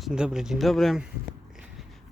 Dzień dobry, dzień dobry.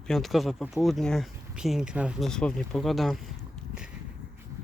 Piątkowe popołudnie, piękna dosłownie pogoda.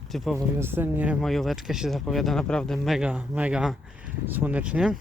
Typowo wiosennie, majóweczka się zapowiada naprawdę mega, mega słonecznie.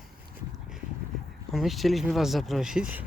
A my chcieliśmy Was zaprosić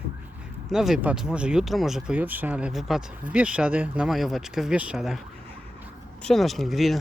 na wypad, może jutro, może pojutrze, ale wypad w Bieszczady, na majóweczkę w Bieszczadach. Przenośny grill,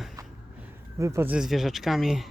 wypad ze zwierzaczkami,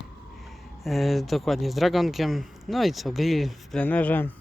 e, dokładnie z dragonkiem. No i co, grill w plenerze.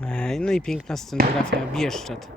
E, No i piękna scenografia Bieszczad.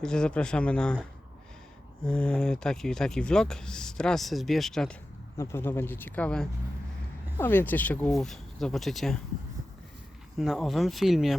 Także zapraszamy na e, taki, taki vlog z trasy, z Bieszczad. Na pewno będzie ciekawe. A więcej szczegółów zobaczycie na owym filmie.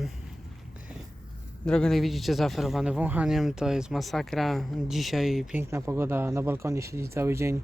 Drogo, jak widzicie, zaoferowane wąchaniem. To jest masakra. Dzisiaj piękna pogoda. Na balkonie siedzi cały dzień.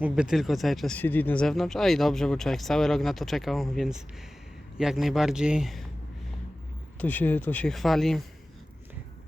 Mógłby tylko cały czas siedzieć na zewnątrz. A i dobrze, bo człowiek cały rok na to czekał, więc jak najbardziej to się, to się chwali.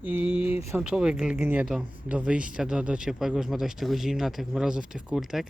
I sam człowiek lgnie do, do wyjścia, do, do ciepłego, już ma dość tego zimna, tych mrozów, tych kurtek.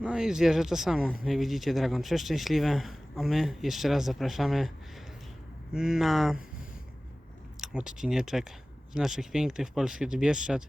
No i zwierzę to samo. Jak widzicie, dragon przeszczęśliwy, a my jeszcze raz zapraszamy na odcineczek z naszych pięknych polskich Bieszczad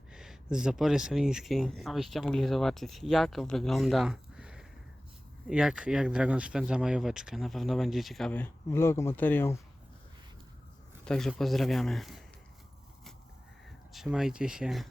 z Zapory Solińskiej, abyście mogli zobaczyć jak wygląda jak, jak dragon spędza majóweczkę. Na pewno będzie ciekawy vlog, materiał. Także pozdrawiamy. Trzymajcie się.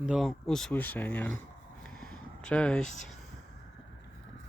Do usłyszenia. Cześć.